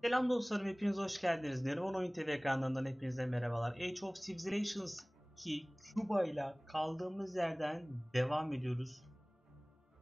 Selam dostlarım, hepiniz hoş geldiniz. Neriman Oyun TV ekranlarından hepinize merhabalar. Age of Civilizations 2 Küba ile kaldığımız yerden devam ediyoruz.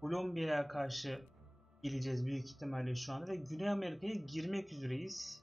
Kolombiya'ya karşı geleceğiz büyük ihtimalle şu anda ve Güney Amerika'ya girmek üzereyiz.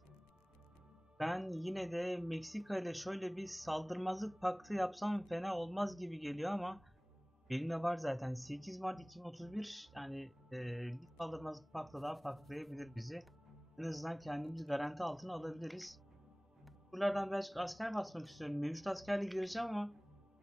Ben yine de Meksika ile şöyle bir saldırmazlık paktı yapsam fena olmaz gibi geliyor ama benim var zaten 8 Mart 2031 yani e, bir saldırmazlık paktı daha paklayabilir bizi en azından kendimizi garanti altına alabiliriz. Buralardan birazcık asker basmak istiyorum. Mevcut askerle gireceğim ama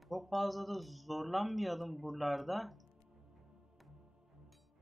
çok fazla da zorlanmayalım buralarda.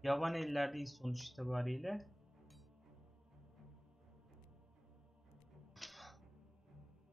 Yavan ellerdeyiz sonuç itibariyle.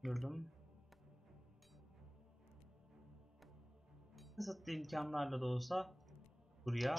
Gördüm. Kısıtlı imkanlarla da olsa buraya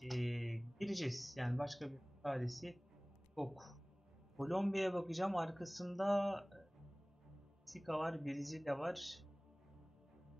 eee, gireceğiz. Yani başka bir çaresi yok. Kolombiya'ya bakacağım. Arkasında Meksika var, Brezilya var.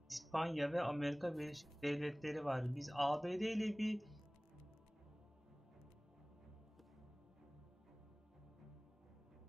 İspanya ve Amerika Birleşik Devletleri var. Biz ABD ile bir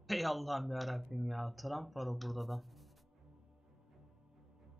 Ey Allah'ım ya Rabbim ya. Trump var o burada da.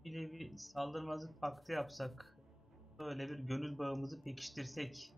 Bir de bir saldırmazlık paktı yapsak. Böyle bir gönül bağımızı pekiştirsek.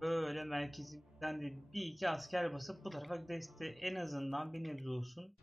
Böyle merkezimizden de bir iki asker basıp bu tarafa deste en azından bir nebze olsun.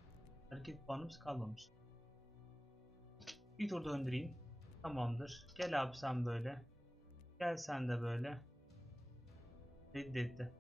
Hareket puanımız kalmamış. Bir tur döndüreyim. Tamamdır. Gel abi sen böyle. Gel sen de böyle. Reddetti.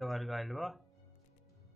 var galiba.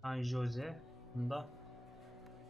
San Jose. Bunu da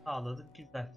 sağladık. Güzel.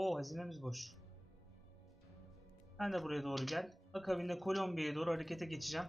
O hazinemiz boş. Sen de buraya doğru gel. Akabinde Kolombiya'ya doğru harekete geçeceğim.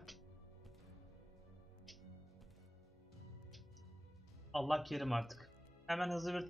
Allah kerim artık. Hemen hızlı bir,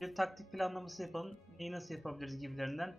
bir taktik planlaması yapalım. Neyi nasıl yapabiliriz gibilerinden.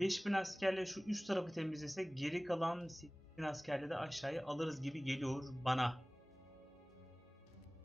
5000 askerle şu üst tarafı temizlesek geri kalan 8000 askerle de aşağıya alırız gibi geliyor bana.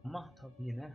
Ama tabii yine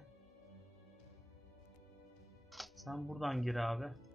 sen buradan gir abi.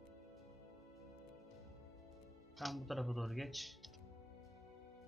Sen bu tarafa doğru geç.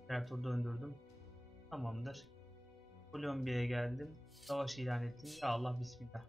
Diğer tur döndürdüm. Tamamdır. Kolombiya'ya geldim. Savaş ilan ettim. Ya Allah bismillah.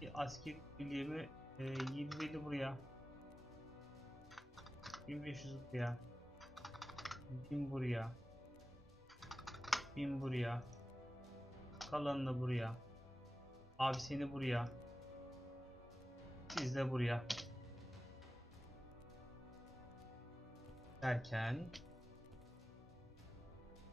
Bir asker birliğimi e, 27 buraya. 1500 buraya. 1000 buraya. 1000 buraya. Kalanını buraya. Abi seni buraya. Siz de buraya. Derken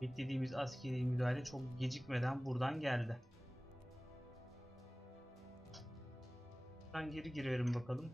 beklediğimiz askeri müdahale çok gecikmeden buradan geldi. Ben geri girerim bakalım.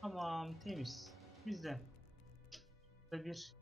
Tamam temiz. Bizde. Burada bir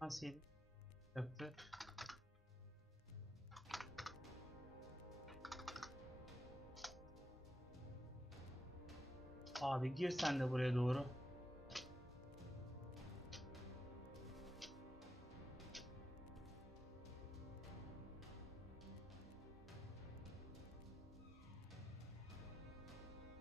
Nasıl yaptı? Abi gir sen de buraya doğru.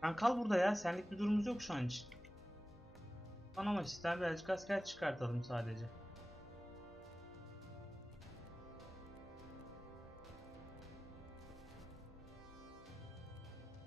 Sen kal burada ya. Senlik bir durumumuz yok şu an için. Lan ama sizden birazcık asker çıkartalım sadece.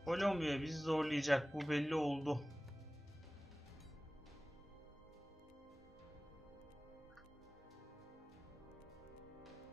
Kolombiya bizi zorlayacak. Bu belli oldu.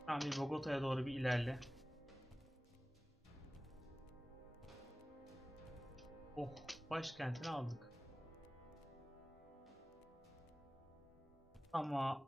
Tamam bir Bogota'ya doğru bir ilerle. Oh, başkentini aldık. Tamam.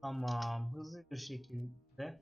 Tamam. Hızlı bir şekilde.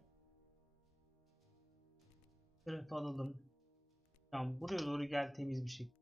Tarafı alalım. Tamam. Buraya doğru gel temiz bir şekilde.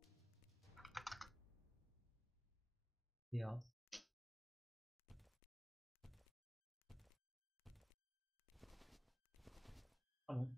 Yaz. Tamam.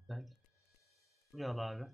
Güzel. Buraya al abi.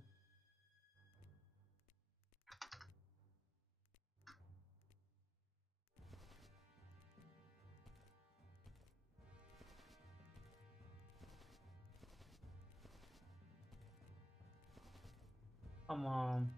Tamam.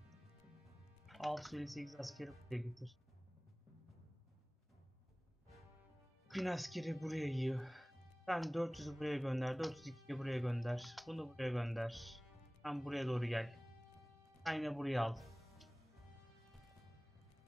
658 askeri buraya getir. 1000 askeri buraya yiyor. Sen 400'ü buraya gönder. 402'yi buraya gönder. Bunu buraya gönder. Sen buraya doğru gel. Sen yine buraya al.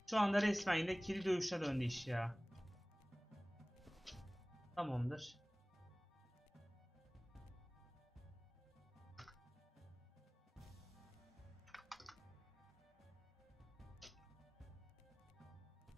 Şu anda resmen yine kili dövüşüne döndü iş ya. Tamamdır.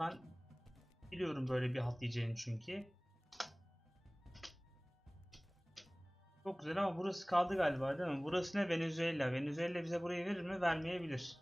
Ben biliyorum böyle bir halt yiyeceğini çünkü. Çok güzel ama burası kaldı galiba değil mi? Burası ne? Venezuela. Venezuela bize burayı verir mi? Vermeyebilir.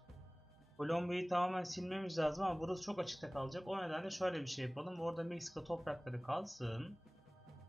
Kolombiya'yı tamamen silmemiz lazım ama burası çok açıkta kalacak. O nedenle şöyle bir şey yapalım. Orada Meksika toprakları kalsın.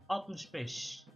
65.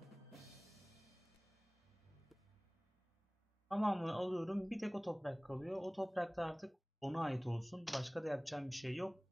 Tamamını alıyorum. Bir tek o toprak kalıyor. O toprakta artık ona ait olsun. Başka da yapacağım bir şey yok.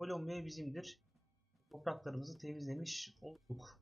Kolombiya bizimdir. Topraklarımızı temizlemiş olduk.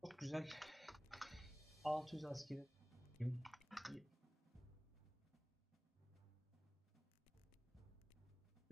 Çok güzel. 600 askeri.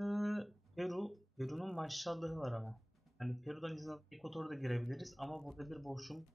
Ee, Peru, Peru'nun maşallahı var ama. Hani Peru'dan izin alıp Ekvator'a da girebiliriz ama burada bir boşluğum.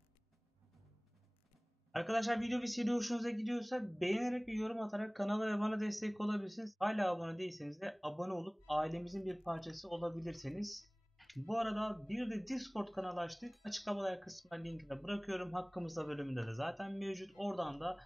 Arkadaşlar video ve seri hoşunuza gidiyorsa beğenerek ve yorum atarak kanala ve bana destek olabilirsiniz. Hala abone değilseniz de abone olup ailemizin bir parçası olabilirseniz. Bu arada bir de Discord kanalı açtık. Açıklamalar kısmına linkini bırakıyorum. Hakkımızda bölümünde de zaten mevcut. Oradan da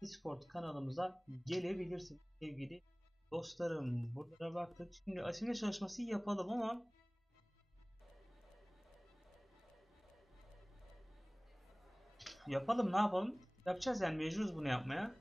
Discord kanalımıza gelebilirsiniz sevgili dostlarım. Buralara baktık. Şimdi asimile çalışması yapalım ama yapalım ne yapalım? Yapacağız yani mecburuz bunu yapmaya.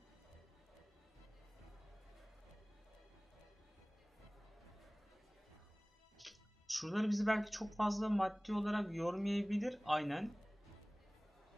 Şuraları bizi belki çok fazla maddi olarak yormayabilir. Aynen.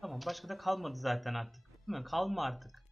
Tamam başka da kalmadı zaten artık. Değil mi? Kalma artık.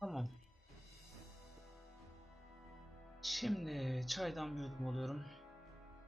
Tamam. Şimdi çaydan bir yudum alıyorum.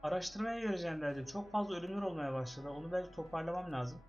Araştırmaya gireceğim belki. Çok fazla ölümler olmaya başladı. Onu belki toparlamam lazım.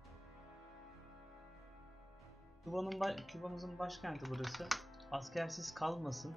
Küba'nın ba Küba'mızın başkenti burası. Askersiz kalmasın.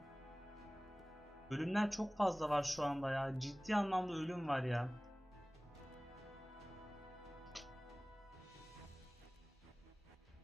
Ölümler çok fazla var şu anda ya. Ciddi anlamda ölüm var ya.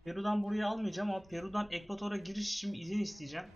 Peru'dan buraya almayacağım ama Peru'dan Ekvator'a giriş için izin isteyeceğim.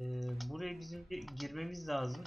Ee, buraya bizim girmemiz lazım.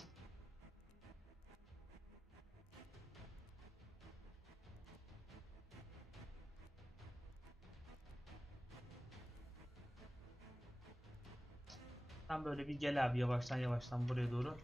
Sen böyle bir gel abi yavaştan yavaştan buraya doğru.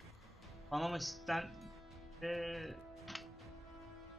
Panama City'den ve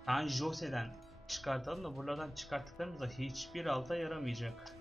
San Jose'den çıkartalım da buralardan çıkarttıklarımız da hiçbir alta yaramayacak.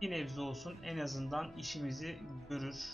Bir nebze olsun en azından işimizi görür.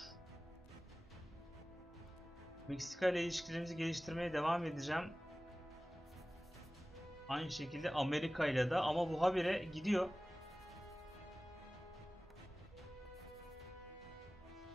Meksika ile ilişkilerimizi geliştirmeye devam edeceğim. Aynı şekilde Amerika ile de ama bu habire gidiyor.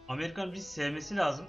Amerika'nın bizi sevmesi lazım.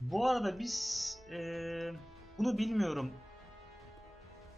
Bu arada biz eee, bunu bilmiyorum.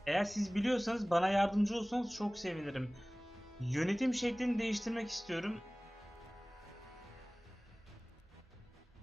Eğer siz biliyorsanız bana yardımcı olsanız çok sevinirim. Yönetim şeklini değiştirmek istiyorum.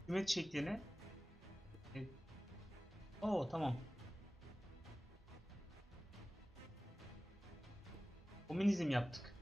Hükümet şeklini. E, Oo tamam. Komünizm yaptık.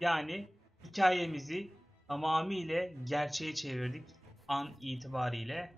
Yani hikayemizi tamamıyla gerçeğe çevirdik an itibariyle.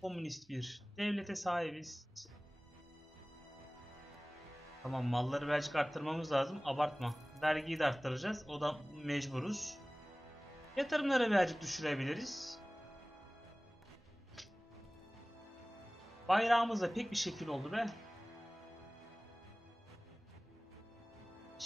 Komünist bir devlete sahibiz. Tamam malları birazcık arttırmamız lazım. Abartma. Vergiyi de arttıracağız. O da mecburuz. Yatırımları birazcık düşürebiliriz. Bayrağımız da pek bir şekil oldu be.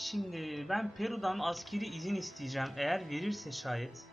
Şimdi ben Peru'dan askeri izin isteyeceğim. Eğer verirse şayet.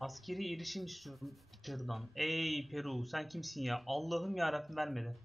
Askeri erişim istiyorum Peru'dan. Ey Peru sen kimsin ya? Allah'ım yarabbim vermedi.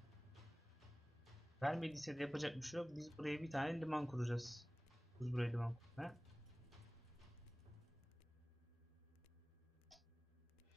Vermediyse de yapacak bir şey yok. Biz buraya bir tane liman kuracağız. Biz burayı devam kurmaya.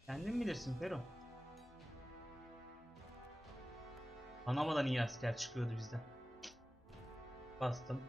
Kendin bilirsin Pero. Panama'dan iyi asker çıkıyordu bizden. Bastım.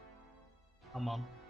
Tamam.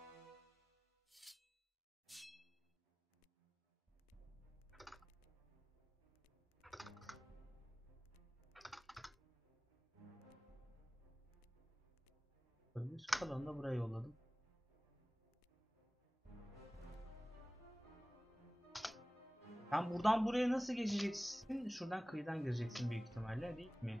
Sen buradan buraya nasıl geçeceksin? Şuradan kıyıdan gireceksin büyük ihtimalle değil mi?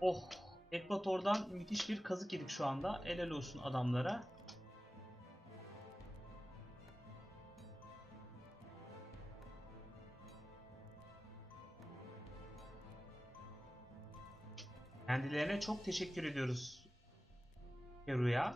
Oh! Ekvator'dan müthiş bir kazık yedik şu anda. El el olsun adamlara. Kendilerine çok teşekkür ediyoruz. Peru'ya.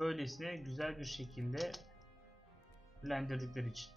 Böylesine güzel bir şekilde ödüllendirdikleri için.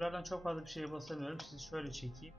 Buradan çok fazla bir şeye basamıyorum. Sizi şöyle çekeyim.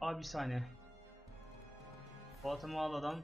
Abi bir saniye. Guatemala'dan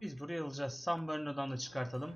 Biz buraya alacağız. San Bernardo'dan da çıkartalım.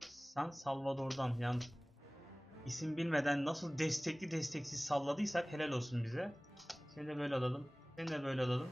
San Salvador'dan yani isim bilmeden nasıl destekli desteksiz salladıysak helal olsun bize. Seni de böyle alalım. Seni de böyle alalım.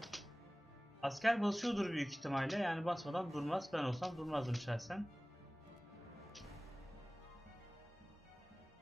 Asker basıyordur büyük ihtimalle. Yani basmadan durmaz. Ben olsam durmazdım şahsen.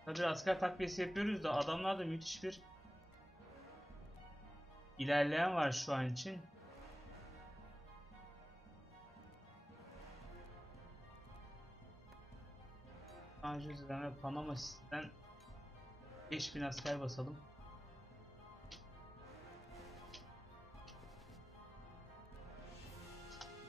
Tabi asker takviyesi yapıyoruz da adamlarda müthiş bir ilerleyen var şu an için. Anjuz'dan ve Panama City'den 5000 asker basalım.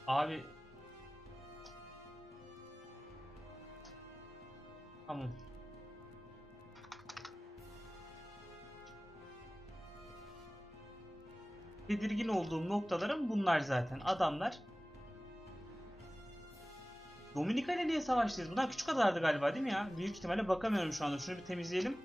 Abi Tamam. Tedirgin olduğum noktalarım bunlar zaten. Adamlar Dominika ile niye savaştayız? Bunlar küçük adalardı galiba değil mi ya? Büyük ihtimalle bakamıyorum şu anda. Şunu bir temizleyelim.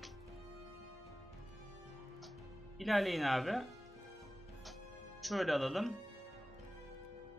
İlerleyin abi. Şöyle alalım.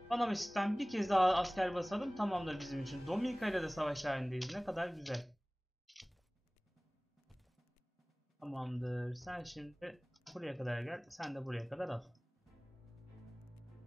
Panama bir kez daha asker basalım. Tamamdır bizim için. Dominika ile de savaş halindeyiz. Ne kadar güzel. Tamamdır. Sen şimdi buraya kadar gel. Sen de buraya kadar al.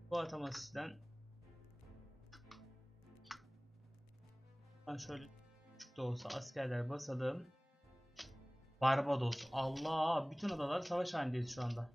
Bu atamasisten Ben şöyle küçük de olsa askerler basalım. Barbados. Allah! Bütün adalar savaş halindeyiz şu anda.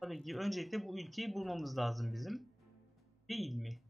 Tabii ki öncelikle bu ülkeyi bulmamız lazım bizim. Değil mi?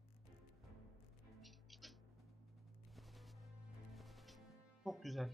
Çok güzel.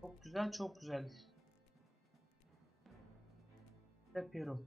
Çok güzel, çok güzel. Yapıyorum.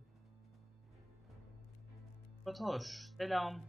Fatoş, selam.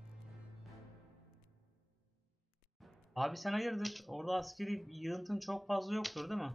Abi sen hayırdır? Orada askeri yığıntın çok fazla yoktur değil mi?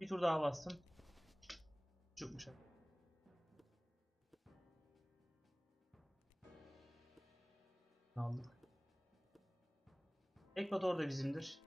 Bir tur daha bastım. Çokmuş. Aldık. Ekvador da bizimdir.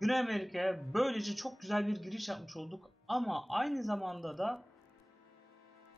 Güney Amerika'ya böylece çok güzel bir giriş yapmış olduk. Ama aynı zamanda da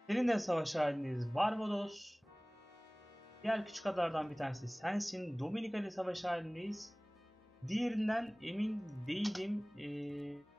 seninle savaş halindeyiz. Barbados. Diğer küçük adalardan bir tanesi sensin. Dominika ile savaş halindeyiz. Diğerinden emin değilim. Ee...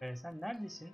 Ee, sen neredesin?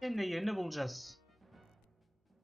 Senin de yerini bulacağız.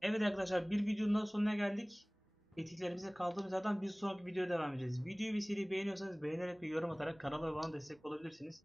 Evet arkadaşlar bir videonun daha sonuna geldik. Etiklerimize kaldığımız yerden bir sonraki videoya devam edeceğiz. Videoyu ve seriyi beğeniyorsanız beğenerek ve yorum atarak kanala ve bana destek olabilirsiniz.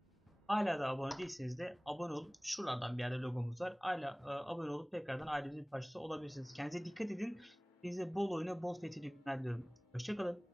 Hala da abone değilseniz de abone olup şuralardan bir yerde logomuz var. Hala e, abone olup tekrardan ailemizin parçası olabilirsiniz. Kendinize dikkat edin. Size bol oyuna bol fethli günler diliyorum. Hoşçakalın.